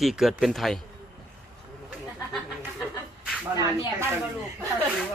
ที่เกิดเป็นไทยบ้านจ้าเราเนี่ยบ้านบ่ลูกเข้าสู่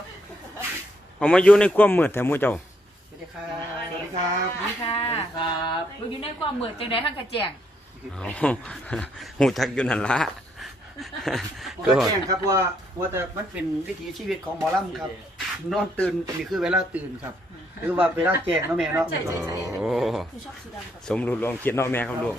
เอามาอยู่ในความมืดแต่หมูเจ้าสวัสดีครับสวัสดีครับนี่ค่ะครับลูกอยู่ในความมืดจังได๋ทั้งกระแจงเอาหูจักอยู่นั่นละผมก็แจ้งครับว่าว่าแต่มันเป็นวิถีชีวิตของหมอลำครับ นอนตื่นนี่คือเวลาตื่นครับ หรือว่าเวลาแจ้งเนาะแม่เนาะโอ้สมรู้ร่วมคิดเนาะแม่ครับลูก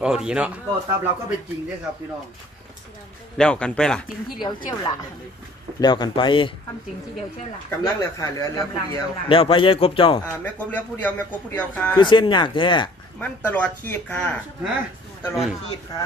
โอ้ดีเนาะก็ตามเราก็เป็นจริงเด้อครับพี่น้องแล้วกันไปล่ะจริงที่เดียวเชี่ยวหล่ะแล้วกันไปคำจริงที่เดียวเชี่ยวหล่ะกำลังเหลือค่ะเหลือเหลือผู้เดียวค่ะแล้วไปยายกบเจ้าอ่าแม่กบเหลือผู้เดียวแม่กบผู้เดียวค่ะคือเส้นยากแท้มันตลอดชีพค่ะฮะตลอดชีพค่ะ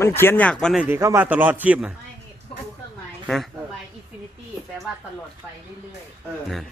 มันเขียนยากปานนี้ที่เข้ามาตลอดชีพอะไม่ดูเครื่องหมายฮะ แปลว่าตลอดไปเรื่อยเออนั่น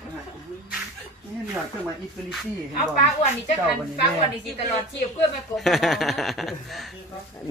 นี่นี่เครื่องหมายอินฟินิตี้เห็นเอาบ่ปลาอ้วนนี่จักกันปลาอ้วนนี่สิตลอดชีพเพื่อแม่กบ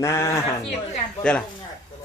น่าชีพคือกันเจ้าล่ะ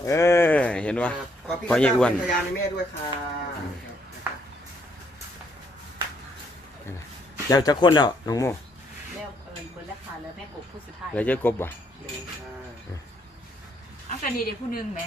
เออ เห็นวะขอพี่ขออีกอ้วนพยานในแม่ด้วยค่ะเจ้าจะคนแล้วน้องโมๆแล้วเอิญเปิดแล้วค่ะแล้วแม่กบผู้สุดท้ายเหลือยายกบว่ะหนึ่งค่ะเอากันนี่เด้ผู้หนึงแหม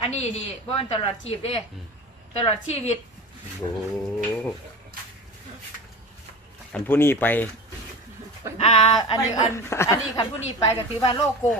อันนี้นี่บ่มันตลอดชีพเด้ตลอดชีวิตโอ้อันผู้นี้ไป อ่าอันนี้อันอันนี้คันผู้นี้ไปก็ถือว่าโลโก้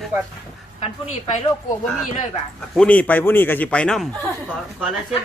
ผู้บัตรคันผู้นี้ไปโลโก้บ่มีเลยบาดผู้นี้ไปผู้นี้ก็สิไปนํขอขอลายเส้น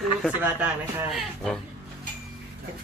ผู้ศิวาจางนะคะอ๋อ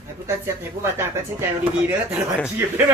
ให้ผู้ตัดเสียให้ผู้บาจางตัดสินใจเอาดีๆเด้อตลอดชีพเด้อ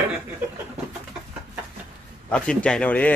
ตัดสินใจแล้วเด้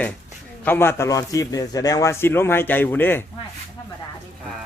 คำว่าตลอดชีพเนี่ยแสดงว่าสิ้นลมหายใจพุ่นเด้ไม่ธรรมดาเด้ค่ะ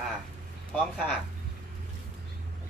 พร้อมค่ะ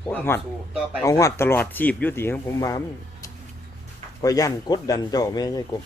โอ้ยฮอดสู้ต่อไปเอาฮอดตลอดชีพอยู่ติของผมว่ามันก็ย่านกดดันเจ้าแม่ยายกบ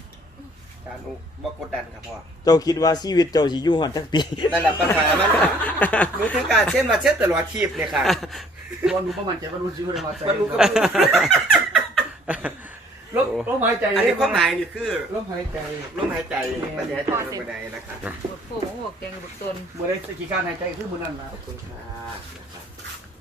การอุบ่กดดันครับพ่อ เจ้าคิดว่าชีวิตเจ้าสิอยู่ฮอดจักปี นั่นแหละปัญหามันค่ะหนูถึงการเช่นมาเช็ดตลอดชีพเลยค่ะ วันรู้ประมาณจะวันรู้ชีวิตมาใจมันรู้ก็รู้ ลมลมหายใจอันนี้ความหมายนี่คือลมหายใจลมหายใจปัญญาใจลงไปไหนนะคะบทผู้หัวเตียงบุกตนเมื่อได้สกิการหายใจคือมือนั่นนะขอบคุณค่ะนะครับ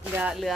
เหลือเหลือ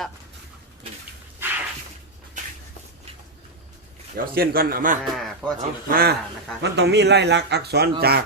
เดี๋ยวเส้นก่อนเอามาอ่าพ่อชิมมานะคะมันต้องมีลายลักษณ์อักษรจาก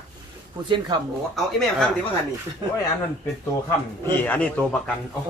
ผู้เส้นคำโอ้เอาไอ้แม่ข้างดีว่างันนี่โอ้ยอันนั้นเป็นตัวค้ำพี่อันนี้ตัวประกันโอ้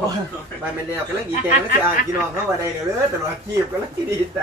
ไปมันเรียกกันเรื่องอีแกงแล้วจะอ่านพี่น้องเข้ามาได้เดี๋ยวเด้อตลอดชีพกันแล้วที่ดีใจ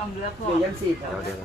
ต้องเลือกพวเบีกยยังสี่เดี๋ยวเดี๋ยว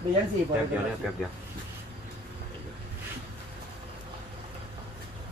เบียยังสี่เดี๋ยวเดี๋ยวเดี๋ยวเดี๋ยวเดี๋ยว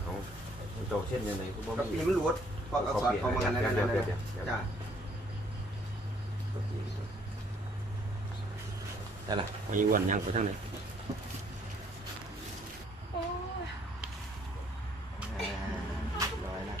เอาเจ้าเส้นยังไงกูบ่กับปีมีมันรู้เพราะเราสอนเขามากันแล้วกันนะจ้าได้ละไม่อ้วนยังไปทางไหนร้อยนะ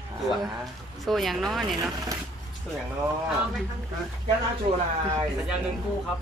คะโซ่อย่างน้อเนี่ยเนาะ ตัวอย่างน้องย่าน้าโชว์ลายสัญญาเงินกู้ครับ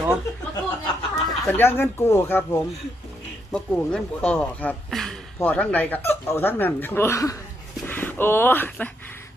เนาะสัญญาเงินกู้ครับ ผมมากู้เงินพ่อครับพ่อทั้งใดกับเอาทั้งนั้นครับโอ้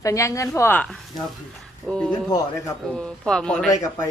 สัญญาเงินพ่อครับโอ้เป็นเงินพ่อนะครับผโอ้มพ่อหมพ่อองได้ได้กลับไป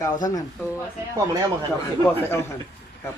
กล่าวทั้งนั้นโอ้พ่อมาแล้วมั้งคครัรับบพ่อไปเอาหันครับ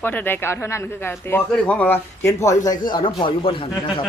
พ่อเท่าใดก็เอาเท่านั้นคือการเต้พ่อคือในความหมายว่าเห็นพ่ออยู่ใส่คือเอาน้ำพ่ออยู่บนหันนะครับ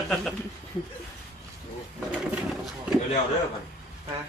เร็วๆเด้อก่อน ฮะ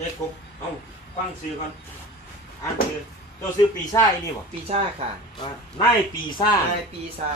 ยายกบเอ้าฟังซื้อก่อนอ่านซื้อเจ้าซื้อปีซ่าอีนี่บ่ปีชาค่ะว่านายปีซ่านายปีซา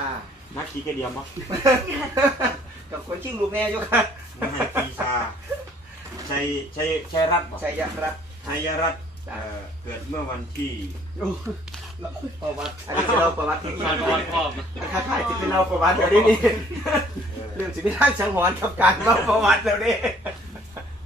นักขี่กระเดียมบ่กับคนชิงลูกแม่ยกค่ะนายปีซ่าชัยชัยชัยรัตน์บ่ชัยรัตน์ชัยรัตน์เอ่อเกิดเมื่อวันที่ประวัติอันนี้คือเราประวัติที่นี่ถ้าถ่ายจะเป็นเราประวัติเดี๋ยวนี้นี่เรื่องสิพิทักษ์สังหรณ์กับการเราประวัติเดี๋ยวนี้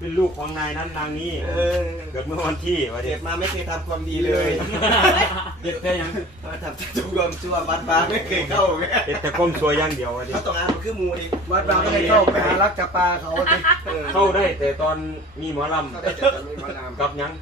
เป็นลูกของนายนั้นนางนี้ เออเกิดเมื่อวันที่ว่าเด็เกิกดมาไม่เคยทำความดีเลยเด็กแต่ยังมาทำทุกความชั่วบัดบาไม่เคยเข้าแม่เด็กแต่ก้มสวยอย่างเดียวว่าเด็เขากต้องอ่านมันคือหมูดิวัดบางก็ให้เข้าไปหารักจับปลาเขาสิเออเข้าได้แต่ตอนมีหมอลเขาได้แต่ตอนนี้มานามำกับหยัง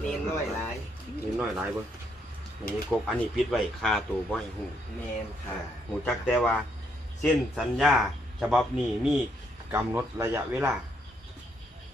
เน้นน้อยหลายนิดหน่อยหลายเบิ่งนี่กบอันนี้พิดไว้ค่าตัวบ่ให้ฮู้แมนค่ะ หูจักแต่ว่าเส้นสัญญาฉบับนี้มี กำหนดระยะเวลา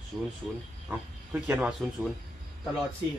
00เอ้าคือเขียนว่า00ตลอดสี่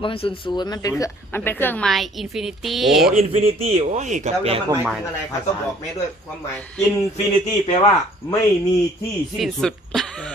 บ่เป็นศูนย์ศูนย์มันเป็นเครื่องมันเป็นเครื่องหมายอินฟินิตี้โอ้อินฟินิตี้โอ้ยกับแล้วแปลแล้วความมันหายยหมามถึงอะไรครับภาต้องษาบอกแม่ด้วยความหมายอินฟินิตี้แปลว่าไม่มีที่สิ้สิ้นนสุสุด ด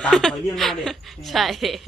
ตามคอยเรียนมาเนี่ยใช่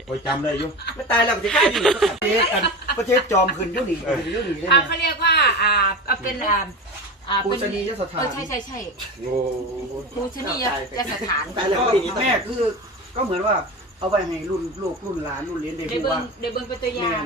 คอยจำได้อยู่ ไม่ตายแล้วจะกล้าอยู่ก็ขับประเทศอันประเทศจอมขึ้นอยุ่นี่ขึ้นอยุ่นี่ได้อ่าไหมเขาเรียกว่าอ่าเอาเป็นอ่า อ่าปูเป็นชนียสถาเอนอใช่ใช่ใช่โอ้ปูชนียสถานตายแล้วก็ปีนี้ตายแม่คือ ก็เหมือนว่าเอาไปให้รุ่นลูกรุ่นหลานรุ่นเหลี้ยนได้ได้รู้เบิ่งว่าได้เบิ่งเป็นตัวอย่าง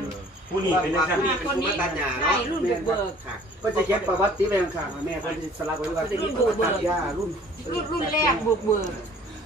ผู้นี้เป็นนักผู้นี้เป็นผู้ตัดหญ้าใช่เนาะรุ่นบุกเบิกค่ะก็จะเก็บประวัติไปข้างๆแม่ก็จะสลักไว้ว่ารุ่นบุกเบิกตัดหญ้ารุ่น รุ่นรุ่นแรกบุกเบิก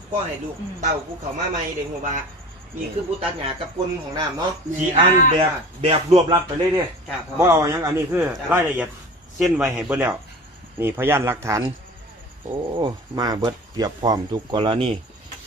พ่อให้ลูกเต่าภูเขามาใหม่เด็กหัวบานี่คือผู้ตัดหญ้ากับกุนของน้ำเนาะสีอันแบบแบบรวบรัดไปเลยเด้ครับ บ่เอาหยังอันนี้คือรายละเอียดเส้นไว้ให้เบิดแล้ว นี่พยานหลักฐาน โอ้ มาเบิดเปรียบพร้อมทุกกรณี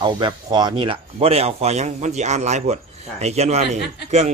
เอาแบบคอนี่ล่ะบ่ได้เอาคอหยังมันสิอ่านหลายพวดให้เขียนว่านี่ เครื่อง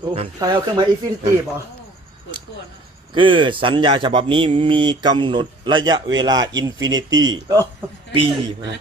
โอ้ใครเอาเครื่องหมายอินฟินิตี้ป่ะกดโกนคือสัญญาฉบับนี้มีกำหนดระยะเวลาอินฟินิตี้โอ้ปีนะ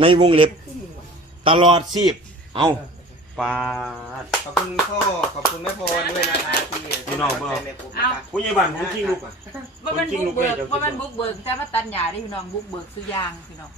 ในวงเล็บตลอดชีพเอา ปาด ขอบคุณพ่อขอบคุณแม่พรด้วยนะคะที่พี่น้องเบิ่งในกลุ่มนะคะ ผู้ใหญ่บ้านผมขี้ลูกว่ามันบุกเบิกว่ามันบุกเบิกแต่ว่าตันหยาได้พี่น้องบุกเบิกซื้อยางพี่น้อง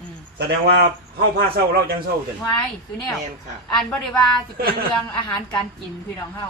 อืมแสดงว่าเฮาพาเศร้าเราจังเศร้าจังไว้คือแนวแมนค่ะอ่านบริว่าสิเป็นเรื่องอาหารการกินพี่น้องเฮา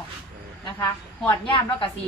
นะคะหอดย่ามแล้วก็สิ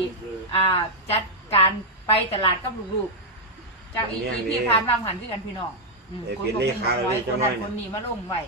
อ่าจัดการไปตลาดกับลูกๆจากอีพีพี่พานวางหันคือกันพี่น้องอืมคนบอกคนน้อยคนนั้นคนนี้มาลงไว้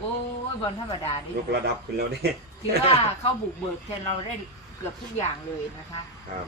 โอ้ยบนธรรมดาเดิยกระดับขึ้นแล้วเด้ถือว่าเข้าบุกเบิกแทนเราได้เกือบทุกอย่างเลยนะคะ ครับ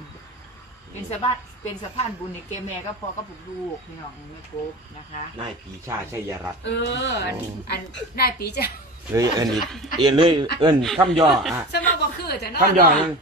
เป็นสะพานเป็นสะพานบุญในเกมแม่ก็พอก็ปลูกลูกพี่น้องไม่โกบนะคะ นายปีชาชัยรัตน์เออ อันอันได้ปีจ้ะเลยเอิ้นอีกเอิ้นเลยเอิ้นคำย่ออะสมบอกคือจะเนาะคำย่อยัง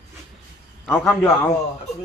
เอาคำย่อเอา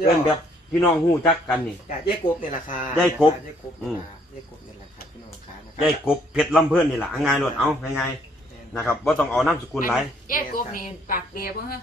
เอิ้นแบบพี่น้องฮู้จักกันนี่ค่ะยายกบเนี่ยแหละค่ะยายกบยายกบอืมยายกบเนี่ยแหละค่ะพี่น้องค่ะนะค ยายกบเพชรลำเพิ่นนี่ล่ะง่ายๆโลดเอาง่ายๆนะครับบ่ต้องเอานามสกุลหลายแยกกบนี่ปากเดียวเฮ้อ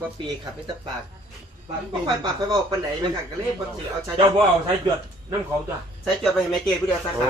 บ่ปีครับไม่แต่ปากปากบ่ค่อยปากค่อยบอกปานไหนมันค่ะก็เลยบ่สิเอาใช้เจ้าบ่เอาใช้จวดน้ำเขาจ้ะใช้จวดไปให้แม่เก้ผู้เดียวซะโอ้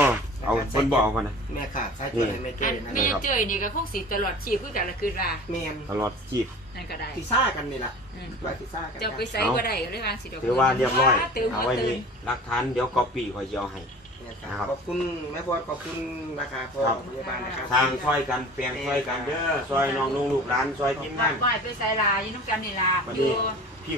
ค่ะเอาเพิ่นบ่เอากันนะ แม่ค่ะใช้จวดให้แม่เก้อันนะแม่เจยนี่ก็คงสิตลอดชีพคือกันละคือว่าแม่นตลอดชีพนั่นก็ได้สิซ่ากันนี่ล่ะอืมว่าสิซ่ากันเจ้าไปใส่บ่ได้ก็เลยวางสิดอกถือว่าเรียบร้อยตื่นเอาหัวไว้ตื่นี่นหลักฐานเดี๋ยวก๊อปปี้ข่อยสิเอาให้ เนี่ยค่ะนะครับขอบคุณแม่พรขอบคุณนะคะพ่อพยาบาลนะคะทางซอยกันเปลี่ยนซอยกันเด้อซอยน้องลุงลูกหลานซอยทีมงานก้อยไปใส่ลาอยู่น้ำกันนี่ล่ะวันอนี้ยู่พี่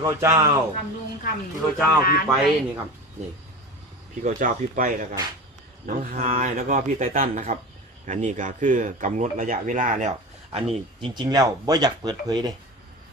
เขาเจ้าคำลุงคำพี่เขาเจ้าพี่ไปนี่ครับนี่ พี่เขาเจ้าพี่ไปแล้วก็น้องไฮายแล้วก็พี่ไตตันนะครับ อันนี้ก็คือกำหนดระยะเวลาแล้ว อันนี้จริง ๆ แล้วบ่อยากเปิดเผยเด้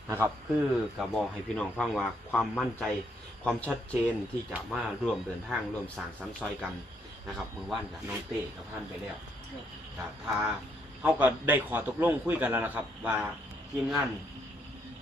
นะครับ คือกับบอกให้พี่น้องฟังว่าความมั่นใจความชัดเจนที่จะมาร่วมเดินทางร่วมสร้างสรรค์ซอยกัน นะครับเมื่อวานกับน้องเต้กับท่านไปแล้วกับทาเขาก็ได้ขอตกลงคุยกันแล้วนะครับ ว่าทีมงาน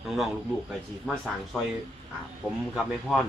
น้องๆลูกๆก็สิมาสร้างซอยอ่าผมกับแม่พ่อน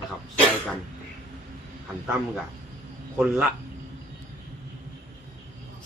นะครับซอยกันขันตั้มกับคนละ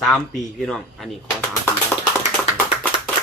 สามปีพี่น้อง อันนี้ขอสามปีครับ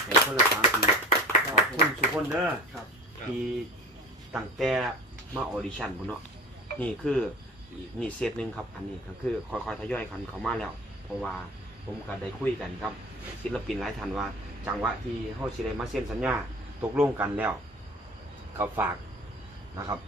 ให้คนละสามปีขอบคุณทุกคนเด้อครับที่ตั้งแต่มาออดิชั่นพุ่นเนาะนี่คือ อีกนี่เซตหนึ่งครับ อันนี้ก็คือค่อยๆทยอยกันเข้ามาแล้ว เพราะว่าผมก็ได้คุยกันครับศิลปินหลายท่านว่า จังหวะที่เฮาสิได้มาเซ็นสัญญาตกลงกันแล้วก็ฝากนะครับ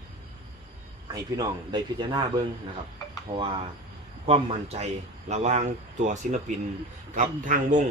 ให้พี่น้องได้พิจารณาเบิ่งนะครับ เพราะว่าความมั่นใจระหว่างตัวศิลปินกับทางวง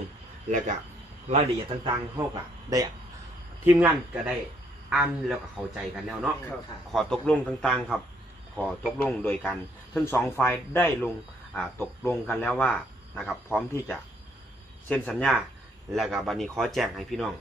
และก็รายละเอียดต่างๆเฮาก็ได้ทีมงานก็ได้อ่านแล้วก็เข้าใจกันแล้วเนาะครับค่ะขอตกลงต่างๆครับ ขอตกลงโดยกัน ทั้งสองฝ่ายได้ลงอ่าตกลงกันแล้วว่านะครับพร้อมที่จะเซ็นสัญญา แล้วก็บันนี้ขอแจ้งให้พี่น้อง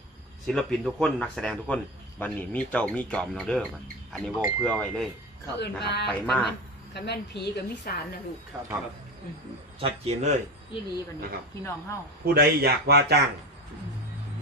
ศิลปินทุกคนนักแสดงทุกคนบันนี้มีเจ้ามีจอมเราเด้อบัดอันนี้เว่าเพื่อไว้เลยครับเอื่นนะครับมาไปมาคันแม่นผีกับมิสารนะลูกครับครับอืมชัดเจนเลยยี่ลีบัดนี้นะครับพี่น้องเฮาผู้ใดอยากว่าจ้าง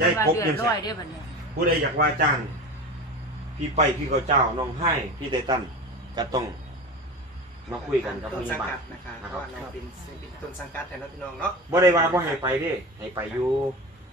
ยายครบเดืยัองดแสร้อยนได้อบัดนี้ผู้ใดอยากว่าจ้าง พี่ไปพี่เขาเจ้าน้องให้พี่ไตตัน ก็ต้องมาคุยกันกับต้นพสัยางบากัลดนะคะเพนะคราะรับว่าน้องเป็นเป็นต้นสังกัดแทนพี่น้องเนาะ บ่ได้ว่าบ่ให้ไปเด้ให้ไปอยู่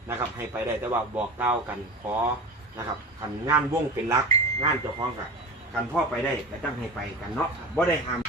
นะครับ ให้ไปได้แต่ว่าบอกเล่าวกันขอนะครับคันงานวงเป็นหลักงานเจ้าของกันกันพ่อไปได้ก็ต้องให้ไปกันเนาะบ่ได้ห้าม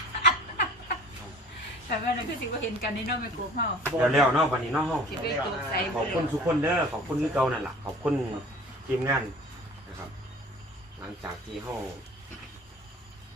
แต่ว่านั่นคือสิว่าเห็นกันในน้องไม่กลัวเฮาเดี๋ยวแล้วเนาะวันนี้เนาะเฮาสิไปตกใส่ขอบคุณทุกคนเด้อขอบคุณที่เก่านั่นล่ะขอบคุณทีมงานนะครับ หลังจากที่เฮา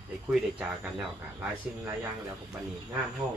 ได้คุยได้จากันแล้วก็หลายสิ่งหลายอย่างแล้วก็บัดนี้งานเฮา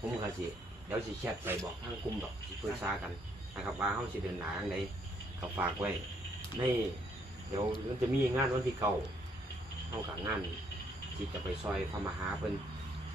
ผมก็สิเดี๋ยวสิแชทใส่บอกทางกลุ่มดอกสิปรึกษากันนะครับว่าเฮาสิเดินหน้าทางใดก็ฝากไว้ในเดี๋ยวมันจะมีงานวันที่เก่าเฮากับงานที่จะไปซอยพระมหาเพิ่น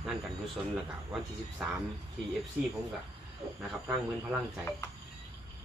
งานกันกุศลแล้วก็วันที่13ที่ FC ผมก็นะครับตั้งมือนพลังใจ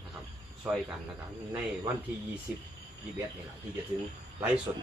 นะครับซอยกันแล้วก็ในวันที่ 20 21นี่แหละที่จะถึงไลฟ์สด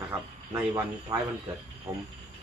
นะครับ ในวันคล้ายวันเกิดผม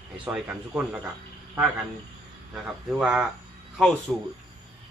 ให้ซอยกันทุกคนแล้วก็พากันนะครับถือว่าเข้าสู่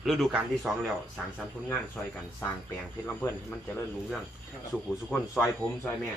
ฤดูกาลที่สองแล้วสั่งสรรค์ผลงานซอยกันสร้างแปลงเพชรลำเพื่อนให้มันเจริญรุ่งเรื่องสุขุสุขคนซอยผมซอยแม่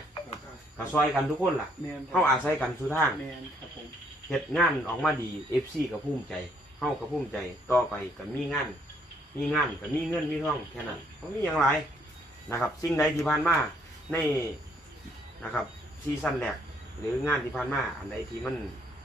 ก็ซอยกันทุกคนล่ะแมนเข้าอาศัยกันสุทาง แมนครับผมเฮ็ดงานออกมาดี FC ก็ภูมิใจเฮาก็ภูมิใจต่อไปก็มีงาน มีงานก็มีเงินมีทองแค่นั้นบ่มีอย่างไรนะครับ สิ่งใดที่ผ่านมาในนะครับ ซีซั่นแรกหรืองานที่ผ่านมาอันใดที่มัน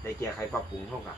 ได้แก้ไขปรับปรุงเฮาก็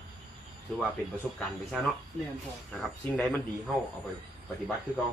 ถือว่าเป็นประสบการณ์ไปซะเนาะแมนพอ นะครับสิ่งใดมันดีเฮาเอาไปปฏิบัติคือเก่า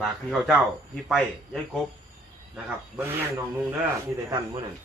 ฝากพี่เขาเจ้าพี่ไปยายกบนะครับ เบิ่งแย่งน้องนุ่งเด้อพี่ไททันมื้อนั้น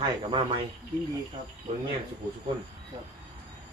ให้กับมาใหม่ยินดีครับ เบิ่งแย่งสุขุสุขคนครับ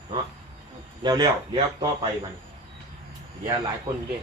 เนาะ แล้วแล้วเดี๋ยวต่อไปบัดนเดี๋ยวหลายคนเด้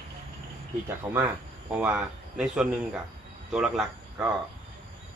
ที่จะเข้ามา เพราะว่าในส่วนหนึ่งกับตัวหลักๆก็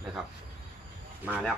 นะครับ มาแล้ว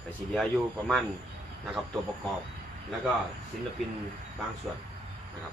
แต่สีเหลืออยู่ประมาณนะครับตัวประกอบ แล้วก็ศิลปินบางส่วนนะครับ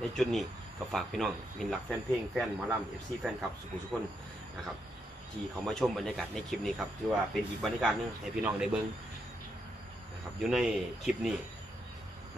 ในจุดนี้ก็ฝากพี่น้องมินหลักแฟนเพลงแฟนหมอลำเอฟซีแฟนคลับสุขุมสุขคนนะครับที่เขามาชมบรรยากาศในคลิปนี้ครับถือว่าเป็นอีกบรรยากาศหนึงให้พี่น้องได้เบิ้งนะครับอยู่ในคลิปนี้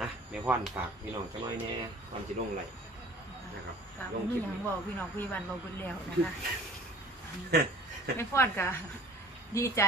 นะแม่พ่อนฝากพี่น้องจังน้อยแน่ก่อนสิลงไหลนะครับค่ะลงมีคลิปหยังนี้บอกพี่น้องพี่วันบอกเบิดแล้วนะคะไม่พอดกะดีใจ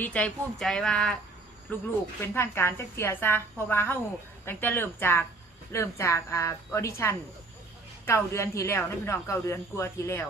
ดีใจภูมิใจว่าลูกๆเป็นทางการจักเทียซะเพราะว่าเฮาตั้งแต่เริ่มจากเริ่มจากอ่าออดิชั่นเก้าเดือนที่แล้วนะพี่น้องเก้าเดือนกลัวาที่แล้ว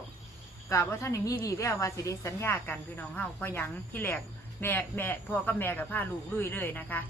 กับว่าท่านได้มีดีแววว่าสิได้สัญญากันพี่น้องเฮาเพราะหยังที่แรกแม่แม่พ่อกับแม่กับพาลูกลุยเลยนะคะ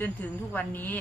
จนถึงทุกวันนี้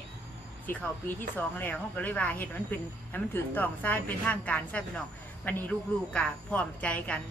สิเขาปีที่สองแล้วเขาก็เลยว่าเห็นมันเป็นให้มันถือต้องใช่เป็นทางการใช่พี่น้องวันนี้ลูกๆกะพร้อมใจกัน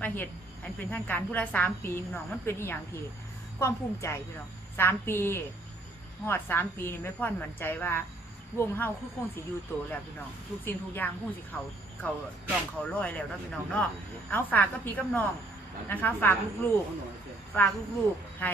มาเห็ดอันเป็นทางการผู้ละสามปีพี่น้องมันเป็นอีหยังที่ ความภูมิใจพี่น้องสามปีหอดสามปีนี่ไม่พ่อนมั่นใจว่า วงเฮาคือคงสิอยู่โตแล้วพี่น้องทุกสิ่งทุกอย่างคงสิเขาเขาต้องเขาร้อยแล้วเนาะพี่น้องเนาะเอาฝากกับพี่กับน้องนะคะ ฝากลูกๆฝากลูกๆให้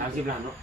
สามสิบล้านเนาะ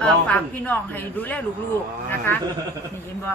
เอ่อฝากพี่น้องให้ดูแลลูกๆนะคะนี่เห็นบ่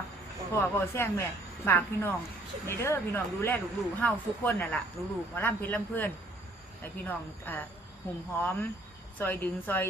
พ่อบ่แซงแม่ฝากพี่น้องในเด้อพี่น้องดูแลลูกๆเฮาทุกคนนั่นล่ะลูกๆหมาล่ำเพชรลำเพื่อนให้พี่น้องอ่าหุ่มหอม ซอยดึงซอย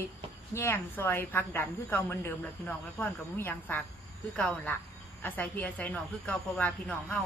แย่งซอยพักดันคือเก่าเหมือนเดิมแหละพี่น้องไม่พ่อนกับมุ้ยยังฝากคือเก่าล่ะอาศัยพี่อาศัยน้องคือเก่าเพราะว่าพี่น้องเฮา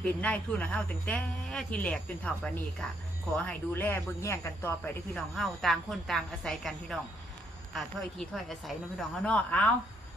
เป็นนายทุนน่ะเฮาตั้งแต่ที่แหลกจนเท่าปานนี้กะขอให้ดูแลเบิ่งแย่งกันต่อไปเด้พี่น้องเฮาต่างคนต่างอาศัยกันพี่น้องอ่าถ้อยทีถ้อยอาศัยน้องพี่น้องเขาเนาะเอา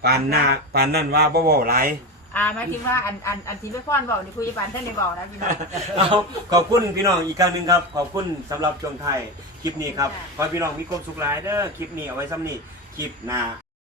ปานหน้าปานนั่นว่าบ่เว้าหลาย อ่าหมายถึงว่าอันอันอันที่ไม่พ่อนบอกนี่คุยปานท่านได้บอกนะพี่น้อง เอาขอบคุณพี่น้องอีกครั้งหนึ่งครับ ขอบคุณสำหรับช่วงไทายคลิปนี้ครับขอให้พี่น้องมีความสุขหลายเด้อคลิปนี้เอาไว้ซ้ำนี่คลิปหน้า